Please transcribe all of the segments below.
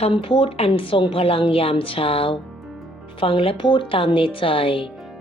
คำพูดอันทรงพลังยามเช้า ฟังและพูดตามในใจ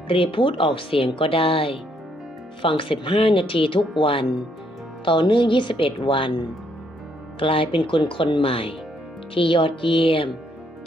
หรือพูดออกเสียงก็ได้ ฟัง 15 นาทีทุกวัน ต่อเนื่อง 21 วัน กลายเป็นคนคนใหม่ ที่ยอดเยี่ยม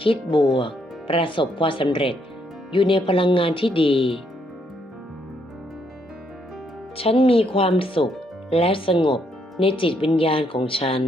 คิดบวก ประสบความสำเร็จอยู่ในพลังงานที่ดี ฉันมีความสุขและสงบในจิตวิญญาณของฉัน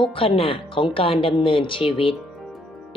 ทุกขณะของการดำเนินชีวิต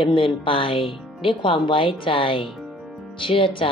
ดำเนินไปด้วยความไว้ใจ เชื่อใจ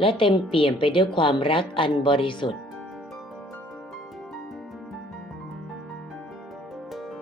และเต็มเปี่ยมไปด้วยความรักอันบริสุทธิ์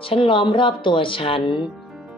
ฉันล้อมรอบตัวฉัน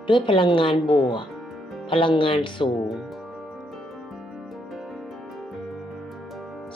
ด้วยพลังงานบวก พลังงานสูง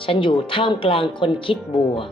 ฉันอยู่ท่ามกลางคนคิดบวก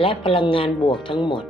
และพลังงานบวกทั้งหมด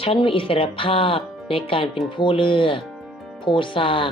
ฉันมีอิสรภาพในการเป็นผู้เลือก ผู้สร้าง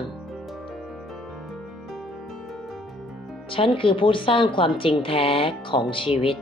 ฉันคือผู้สร้างความจริงแท้ของชีวิต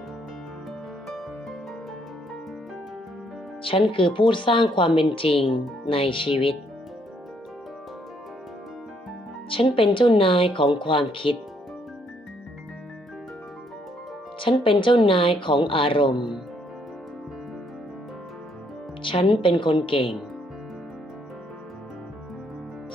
ฉันคือผู้สร้างความเป็นจริงในชีวิต ฉันเป็นเจ้านายของความคิด ฉันเป็นเจ้านายของอารมณ์ ฉันเป็นคนเก่ง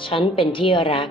ฉันเป็นที่รัก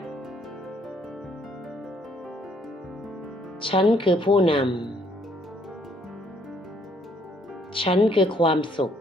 ฉันคือผู้นำ ฉันคือความสุข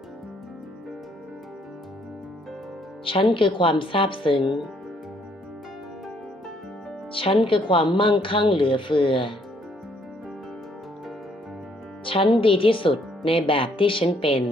ฉันคือความซาบซึ้ง ฉันคือความมั่งคั่งเหลือเฟือ ฉันดีที่สุดในแบบที่ฉันเป็น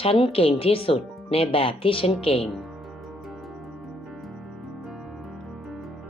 ฉันเก่งที่สุดในแบบที่ฉันเก่ง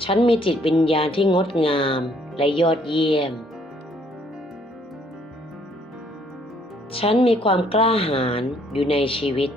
ฉันมีจิตวิญญาณที่งดงามและยอดเยี่ยม ฉันมีความกล้าหาญอยู่ในชีวิต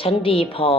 ฉันดีพอ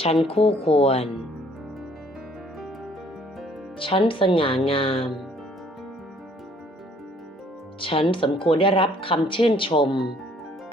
ฉันคู่ควร ฉันสง่างาม ฉันสมควรได้รับคำชื่นชม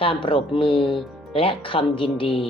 การปรบมือและคำยินดี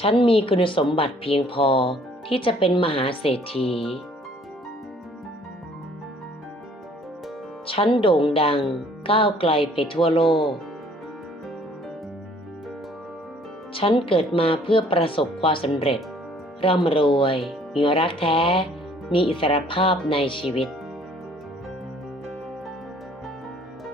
ฉันมีคุณสมบัติเพียงพอที่จะเป็นมหาเศรษฐี ฉันโด่งดังก้าวไกลไปทั่วโลก ฉันเกิดมาเพื่อประสบความสำเร็จ ร่ำรวยมีรักแท้ มีอิสรภาพในชีวิต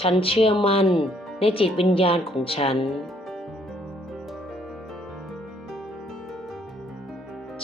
ฉันเชื่อมั่นในจิตวิญญาณของฉัน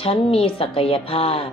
ฉันมีศักยภาพ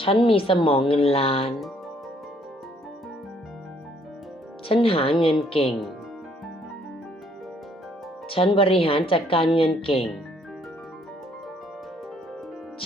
ฉันมีสมองเงินล้าน ฉันหาเงินเก่ง ฉันบริหารจัดการเงินเก่ง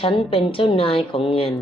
ฉันเป็นเจ้านายของเงิน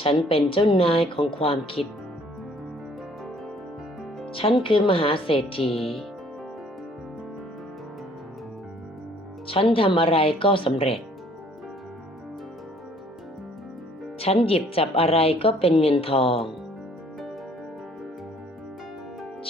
ฉันเป็นเจ้านายของความคิด ฉันคือมหาเศรษฐี ฉันทำอะไรก็สำเร็จ ฉันหยิบจับอะไรก็เป็นเงินทอง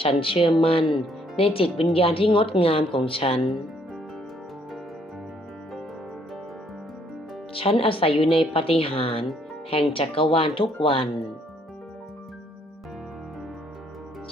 ฉันเชื่อมั่นในจิตวิญญาณที่งดงามของฉัน ฉันอาศัยอยู่ในปฏิหารแห่งจักรวาลทุกวัน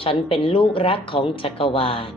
ฉันเป็นลูกรักของจักรวาล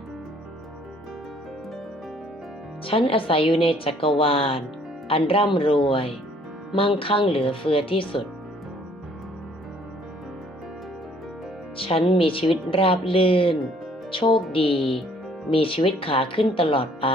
ฉันอาศัยอยู่ในจักรวาล อันร่ำรวย มั่งคั่งเหลือเฟือที่สุด ฉันมีชีวิตราบลื่น โชคดี มีชีวิตขาขึ้นตลอดไป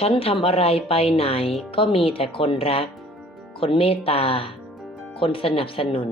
ฉันทำอะไรไปไหนก็มีแต่คนรัก คนเมตตา คนสนับสนุน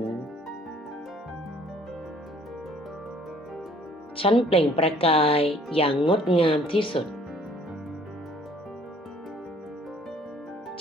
ฉันเปล่งประกายอย่างงดงามที่สุด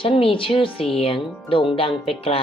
ฉันมีชื่อเสียงโด่งดังไปไกล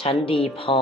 ฉันดีพอ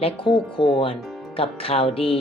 และคู่ควรกับข่าวดี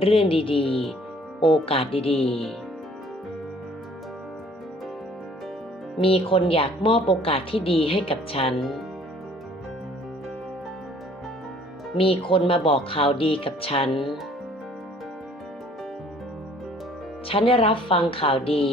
เรื่องดีๆ โอกาสดีๆ มีคนอยากมอบโอกาสที่ดีให้กับฉัน มีคนมาบอกข่าวดีกับฉัน ฉันได้รับฟังข่าวดี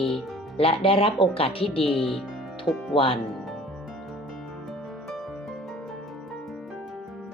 และได้รับโอกาสที่ดี ทุกวัน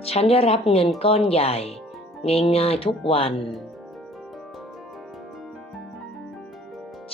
ฉันได้รับเงินก้อนใหญ่ ง่ายๆทุกวัน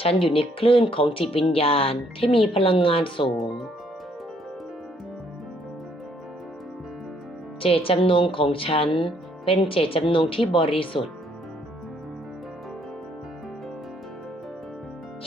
ฉันอยู่ในคลื่นของจิตวิญญาณที่มีพลังงานสูง เจตจำนงของฉันเป็นเจตจำนงที่บริสุทธิ์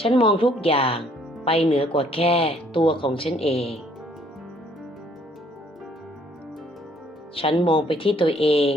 ฉันมองทุกอย่างไปเหนือกว่าแค่ตัวของฉันเอง ฉันมองไปที่ตัวเอง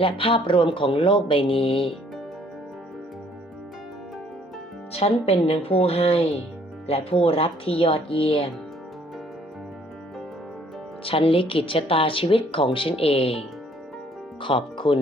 และภาพรวมของโลกใบนี้ ฉันเป็นทั้งผู้ให้ และผู้รับที่ยอดเยี่ยม ฉันลิขิตชะตาชีวิตของฉันเอง ขอบคุณ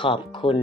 ขอบคุณ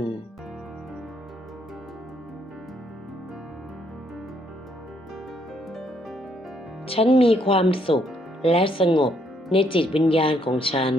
ฉันมีความสุขและสงบในจิตวิญญาณของฉัน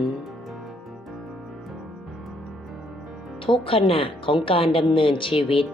ทุกขณะของการดำเนินชีวิต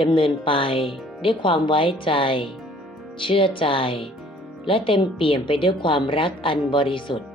ดำเนินไปด้วยความไว้ใจ เชื่อใจ และเต็มเปี่ยมไปด้วยความรักอันบริสุทธิ์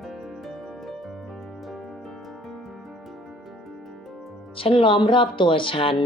ฉันล้อมรอบตัวฉัน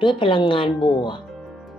ด้วยพลังงานบวก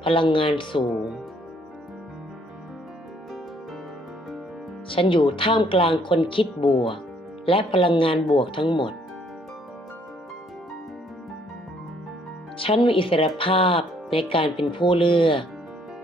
พลังงานสูง ฉันอยู่ท่ามกลางคนคิดบวก และพลังงานบวกทั้งหมด ฉันมีอิสรภาพในการเป็นผู้เลือก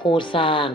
ผู้สร้าง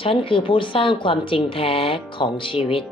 ฉันคือผู้สร้างความจริงแท้ของชีวิต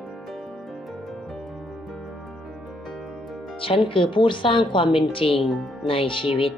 ฉันคือผู้สร้างความเป็นจริงในชีวิต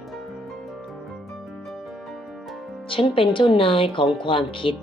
ฉันเป็นเจ้านายของความคิด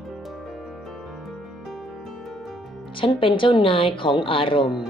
ฉันเป็นเจ้านายของอารมณ์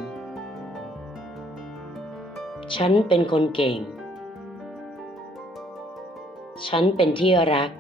ฉันเป็นคนเก่ง ฉันเป็นที่รัก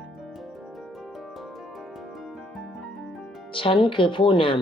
ฉันคือผู้นำ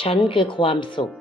ฉันคือความสุข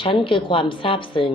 ฉันคือความซาบซึ้ง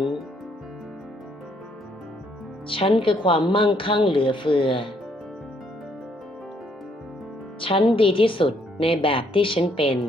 ฉันคือความมั่งคั่งเหลือเฟือ ฉันดีที่สุดในแบบที่ฉันเป็น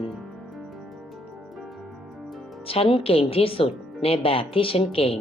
ฉันเก่งที่สุดในแบบที่ฉันเก่ง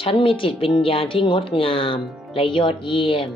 ฉันมีจิตวิญญาณที่งดงามและยอดเยี่ยม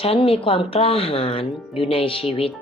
ฉันมีความกล้าหาญอยู่ในชีวิต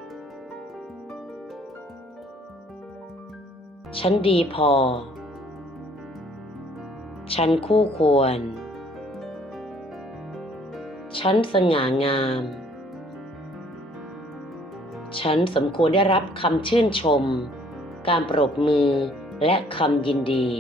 ฉันดีพอ ฉันคู่ควร ฉันสง่างาม ฉันสมควรได้รับคำชื่นชม การปรบมือและคำยินดี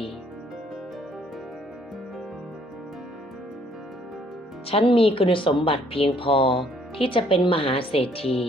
ฉันมีคุณสมบัติเพียงพอที่จะเป็นมหาเศรษฐี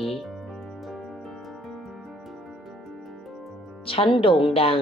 ฉันโด่งดัง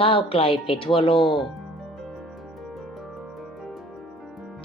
ก้าวไกลไปทั่วโลก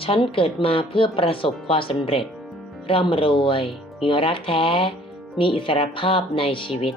ฉันเกิดมาเพื่อประสบความสำเร็จ ร่ำรวย มีรักแท้ มีอิสรภาพในชีวิต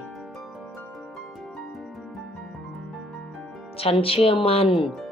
ฉันเชื่อมั่น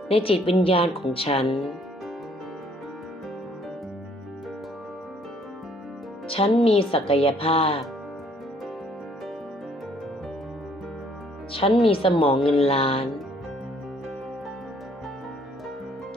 ในจิตวิญญาณของฉัน ฉันมีศักยภาพ ฉันมีสมองเงินล้าน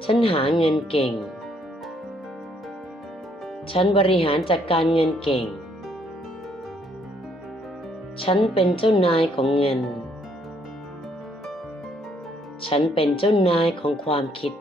ฉันหาเงินเก่ง ฉันบริหารจัดการเงินเก่ง ฉันเป็นเจ้านายของเงิน ฉันเป็นเจ้านายของความคิด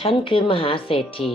ฉันคือมหาเศรษฐี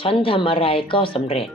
ฉันทำอะไรก็สำเร็จ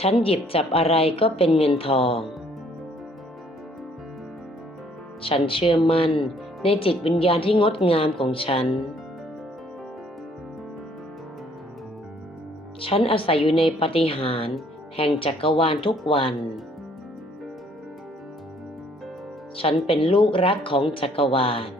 ฉันหยิบจับอะไรก็เป็นเงินทอง ฉันเชื่อมั่นในจิตวิญญาณที่งดงามของฉัน ฉันอาศัยอยู่ในปฏิหารแห่งจักรวาลทุกวัน ฉันเป็นลูกรักของจักรวาล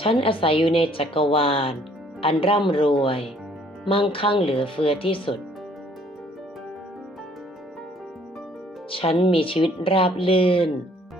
ฉันอาศัยอยู่ในจักรวาล อันร่ำรวย มั่งคั่งเหลือเฟือที่สุด ฉันมีชีวิตราบลื่น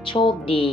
โชคดี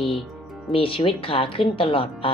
มีชีวิตขาขึ้นตลอดไป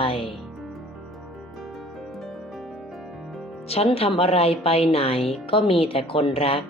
ฉันทำอะไรไปไหนก็มีแต่คนรัก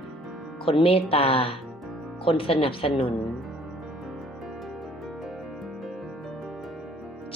คนเมตตา คนสนับสนุน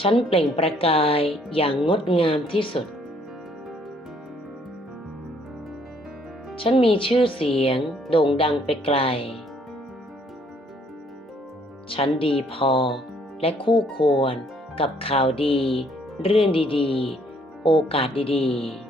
ฉันเปล่งประกายอย่างงดงามที่สุด ฉันมีชื่อเสียงโด่งดังไปไกล ฉันดีพอและคู่ควรกับข่าวดี เรื่องดีๆ โอกาสดีๆ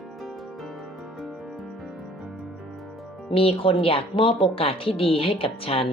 มีคนอยากมอบโอกาสที่ดีให้กับฉัน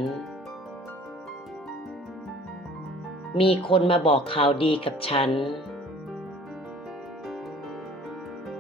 มีคนมาบอกข่าวดีกับฉัน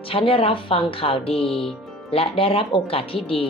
ฉันได้รับฟังข่าวดี และได้รับโอกาสที่ดี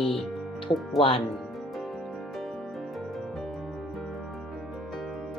ทุกวัน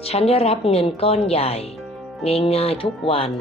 ฉันได้รับเงินก้อนใหญ่ ง่ายๆทุกวัน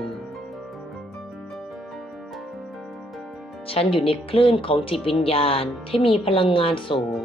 ฉันอยู่ในคลื่นของจิตวิญญาณที่มีพลังงานสูง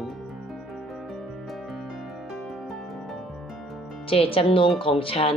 เจตจำนงของฉัน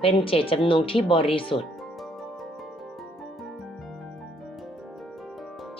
เป็นเจตจำนงที่บริสุทธิ์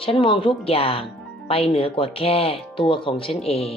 ฉันมองทุกอย่างไปเหนือกว่าแค่ตัวของฉันเอง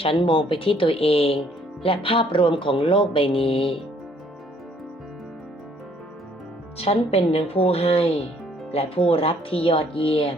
ฉันมองไปที่ตัวเองและภาพรวมของโลกใบนี้ ฉันเป็นทั้งผู้ให้และผู้รับที่ยอดเยี่ยม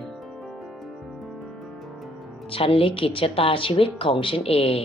ฉันลิขิตชะตาชีวิตของฉันเอง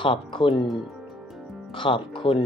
ขอบคุณ ขอบคุณ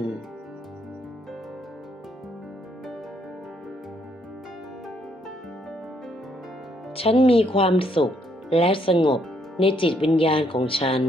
ฉันมีความสุขและสงบในจิตวิญญาณของฉัน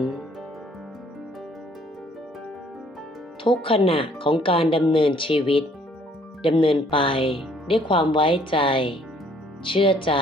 ทุกขณะของการดำเนินชีวิต ดำเนินไปด้วยความไว้ใจ เชื่อใจ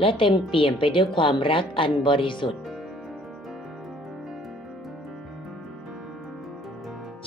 และเต็มเปี่ยมไปด้วยความรักอันบริสุทธิ์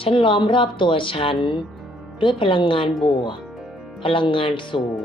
ฉันล้อมรอบตัวฉัน ด้วยพลังงานบวก พลังงานสูง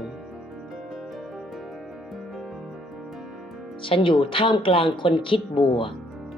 ฉันอยู่ท่ามกลางคนคิดบวก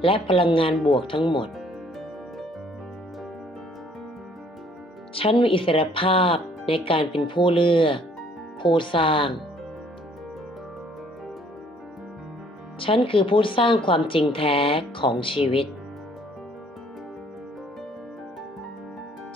และพลังงานบวกทั้งหมดฉันมีอิสรภาพ ในการเป็นผู้เลือก ผู้สร้าง ฉันคือผู้สร้างความจริงแท้ของชีวิต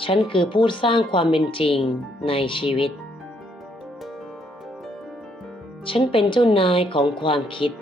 ฉันคือผู้สร้างความเป็นจริงในชีวิต ฉันเป็นเจ้านายของความคิด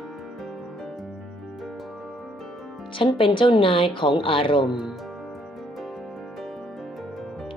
ฉันเป็นเจ้านายของอารมณ์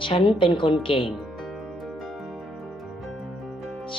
ฉันเป็นคนเก่ง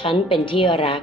ฉันเป็นที่รัก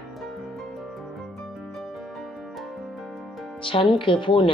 ฉันคือผู้น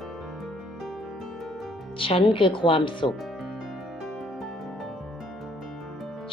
ำ ฉันคือความสุข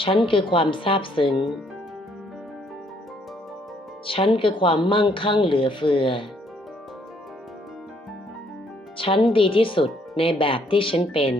ฉันคือความซาบซึ้ง ฉันคือความมั่งคั่งเหลือเฟือ ฉันดีที่สุดในแบบที่ฉันเป็น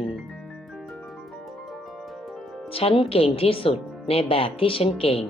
ฉันเก่งที่สุด ในแบบที่ฉันเก่ง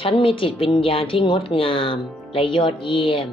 ฉันมีจิตวิญญาณที่งดงามและยอดเยี่ยม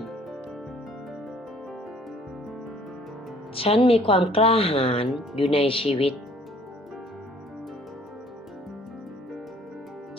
ฉันมีความกล้าหาญอยู่ในชีวิต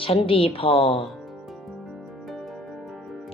ฉันดีพอ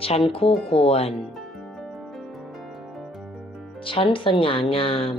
ฉันคู่ควร ฉันสง่างาม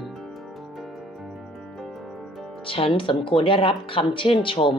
ฉันสมควรได้รับคำชื่นชม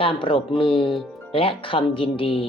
การปรบมือและคำยินดี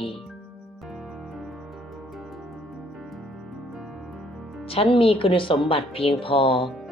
ฉันมีคุณสมบัติเพียงพอ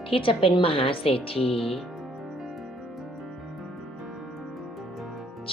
ที่จะเป็นมหาเศรษฐี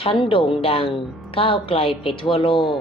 ฉันโด่งดังก้าวไกลไปทั่วโลก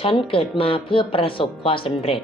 ฉันเกิดมาเพื่อประสบความสำเร็จ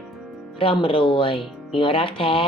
ร่ำรวยมีรักแท้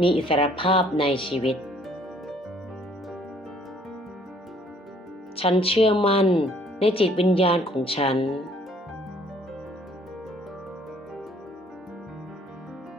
มีอิสรภาพในชีวิต ฉันเชื่อมั่นในจิตวิญญาณของฉัน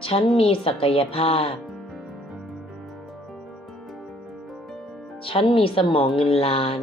ฉันมีศักยภาพ ฉันมีสมองเงินล้าน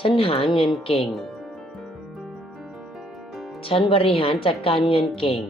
ฉันหาเงินเก่ง ฉันบริหารจัดการเงินเก่ง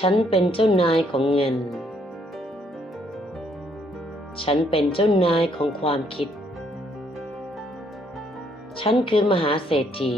ฉันเป็นเจ้านายของเงิน ฉันเป็นเจ้านายของความคิด ฉันคือมหาเศรษฐี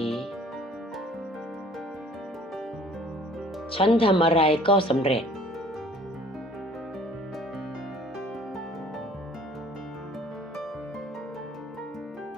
ฉันทำอะไรก็สำเร็จ